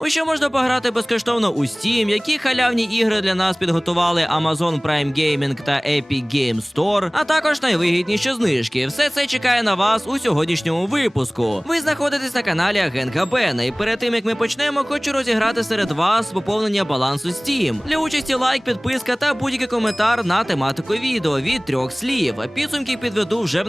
У що можна пограти безкоштовно у Steam, які халявні ігри для нас підготували Amazon Prime Gaming та Epic Game Store, а також найвигідніші знижки. Все це чекає на вас у сьогоднішньому випуску. Ви знаходитесь на каналі Агентка Бена, і перед тим як ми почнемо, хочу розіграти серед вас поповнення балансу Steam. Для участі лайк, підписка та будь-який коментар на тематику відео від трьох слів. Підсумки підведу вже в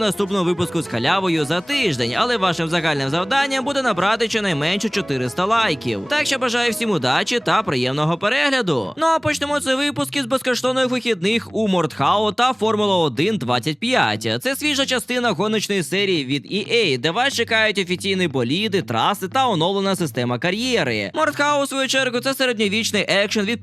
наступному випуску з халявою за тиждень, але вашим загальним завданням буде набрати щонайменше 400 лайків. Так що бажаю всім удачі та приємного перегляду. Ну а почнемо цей випуск із безкоштовних вихідних у Мортхау та Формула 1 25. Це свіжа частина гоночної серії від EA, де вас чекають офіційні боліди, траси та оновлена система кар'єри. Мортхау, у свою чергу, це середньовічний екшен від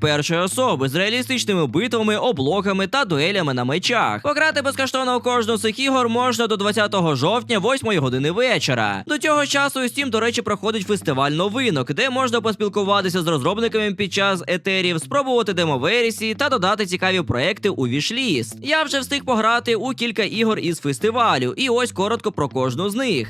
першої особи з реалістичними битвами, облогами та дуелями на мечах. Пограти безкоштовно у кожну з цих ігор можна до 20 жовтня, 8 години вечора. До цього часу Steam, до речі, проходить фестиваль новинок, де можна поспілкуватися з розробниками під час етерів, спробувати демо-версії та додати цікаві проекти у вішліст. Я вже встиг пограти у кілька ігор із фестивалю, і ось коротко про кожну з них.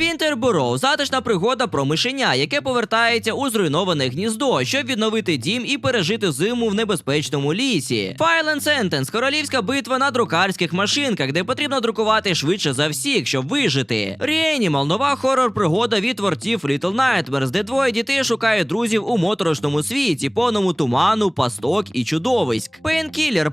Winter – затишна пригода про мишеня, яке повертається у зруйноване гніздо, щоб відновити дім і пережити зиму в небезпечному лісі. And Sentence – королівська битва на друкарських машинках, де потрібно друкувати швидше за всіх, щоб вижити. Reanimal – нова хорор-пригода від творців Little Nightmares, де двоє дітей шукають друзів у моторошному світі, повному туману, пасток і чудовиськ. Painkiller –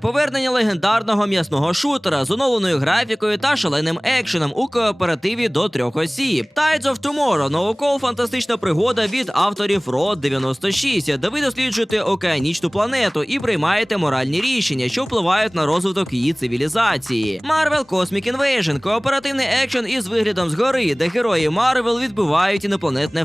повернення легендарного м'ясного шутера з оновленою графікою та шаленим екшеном у кооперативі до трьох осіб. Tides of Tomorrow – науково-фантастична пригода від авторів Road 96, де ви досліджуєте океанічну планету і приймаєте моральні рішення, що впливають на розвиток її цивілізації. Marvel Cosmic Invasion – кооперативний екшен із виглядом згори, де герої Марвел відбивають інопланетне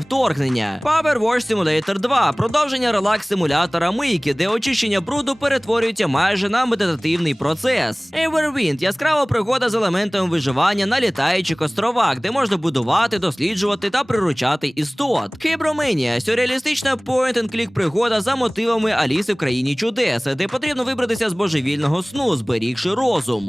вторгнення. Power Wash Simulator 2 – продовження релакс-симулятора мийки, де очищення бруду перетворюється майже на медитативний процес. Everwind – яскрава пригода з елементами виживання на літаючих островах, де можна будувати, досліджувати та приручати істот. Хеброманія – сюрреалістична point-and-click пригода за мотивами Аліси в країні чудес, де потрібно вибратися з божевільного сну, зберігши розум.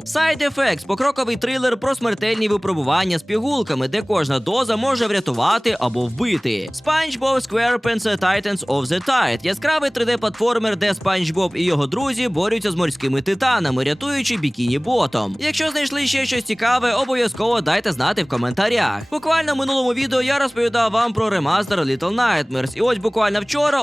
Side Effects – покроковий трилер про смертельні випробування з пігулками, де кожна доза може врятувати або вбити. SpongeBob SquarePants Titans of the Tide – яскравий 3D-платформер, де Спанч Боб і його друзі борються з морськими титанами, рятуючи бікіні ботом. Якщо знайшли ще щось цікаве, обов'язково дайте знати в коментарях. Буквально в минулому відео я розповідав вам про ремастер Little Nightmares, і ось буквально вчора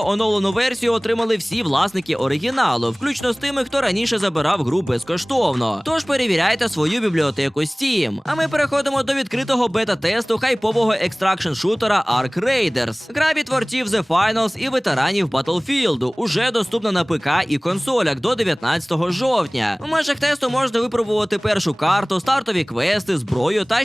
оновлену версію отримали всі власники оригіналу, включно з тими, хто раніше забирав гру безкоштовно. Тож перевіряйте свою бібліотеку Steam. А ми переходимо до відкритого бета-тесту хайпового екстракшн шутера Ark Raiders. Гра від творців The Finals і ветеранів Battlefield уже доступна на ПК і консолях до 19 жовтня. В межах тесту можна випробувати першу карту, стартові квести, зброю та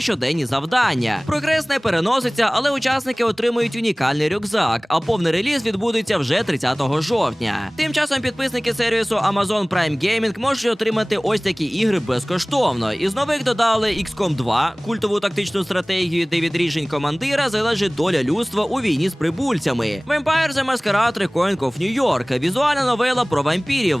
щоденні завдання. Прогрес не переноситься, але учасники отримують унікальний рюкзак, а повний реліз відбудеться вже 30 жовтня. Тим часом підписники сервісу Amazon Prime Gaming можуть отримати ось такі ігри безкоштовно. Із нових додали XCOM 2, культову тактичну стратегію, де від рішень командира залежить доля людства у війні з прибульцями. Vampire the Masquerade Recoin of New York, візуальна новела про вампірів,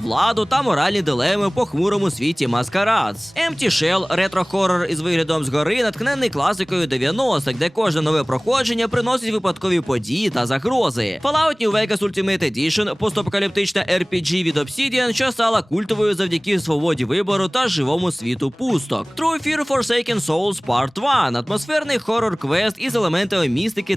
владу та моральні дилеми по хмурому світі Маскарадс. Empty Shell – ретро-хоррор із виглядом згори, натхнений класикою 90-х, де кожне нове проходження приносить випадкові події та загрози. Fallout New Vegas Ultimate Edition – постапокаліптична RPG від Obsidian, що стала культовою завдяки свободі вибору та живому світу пусток. True Fear Forsaken Souls Part 1 – атмосферний хоррор-квест із елементами містики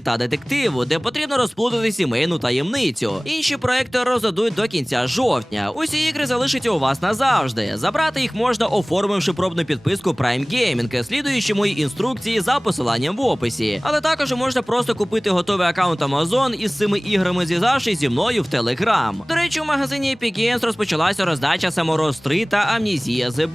та детективу, де потрібно розплутати сімейну таємницю. Інші проекти роздадуть до кінця жовтня. Усі ігри залишаться у вас назавжди. Забрати їх можна, оформивши пробну підписку Prime Gaming, слідуючи мої інструкції за посиланням в описі. Але також можна просто купити готовий аккаунт Amazon із цими іграми, зв'язавшись зі мною в Telegram. До речі, у магазині Epic Games розпочалася роздача Samorost 3 та Amnesia The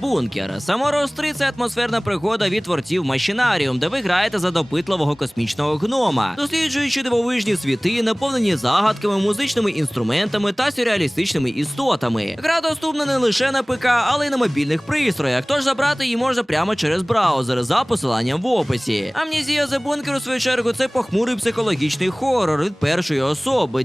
Bunker. Samorost 3 – це атмосферна пригода від творців Machinarium, де ви граєте за допитливого космічного гнома, досліджуючи дивовижні світи, наповнені загадками, музичними інструментами та сюрреалістичними істотами. Гра доступна не лише на ПК, але й на мобільних пристроях. Тож забрати її можна прямо через браузер за посиланням в описі. Amnesia The Bunker, у свою чергу, це похмурий психологічний хорор від першої особи,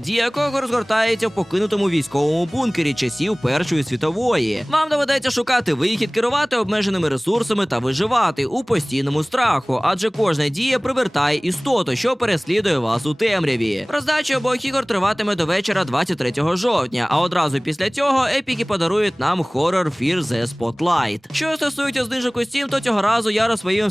дія якого розгортається в покинутому військовому бункері часів Першої світової. Вам доведеться шукати вихід, керувати обмеженими ресурсами та виживати у постійному страху, адже кожна дія привертає істоту, що переслідує вас у темряві. Роздача обох ігор триватиме до вечора 23 жовтня. А одразу після цього епіки подарують нам Horror Fear The Spotlight. Що стосується знижок у Steam, то цього разу я розповім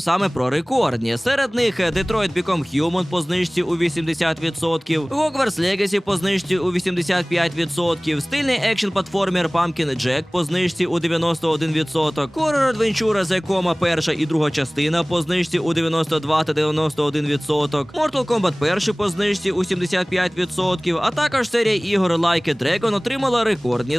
саме про рекордні. Серед них Detroit Become Human по знижці у 80%, Hogwarts Legacy по знижці у 85%, стильний екшн платформер Pumpkin Jack по знижці у 91%, Horror Adventure The Coma перша і друга частина по знижці у 92 та 91%, Mortal Kombat перший по знижці у 75%, а також серія ігор a Dragon отримала рекордні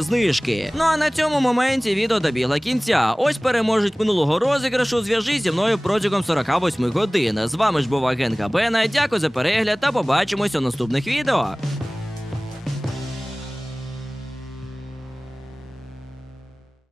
знижки. Ну а на цьому моменті відео добігла кінця. Ось переможуть минулого розіграшу. Зв'яжись зі мною протягом 48 годин. З вами ж був агент Габена. Дякую за перегляд та побачимось у наступних відео.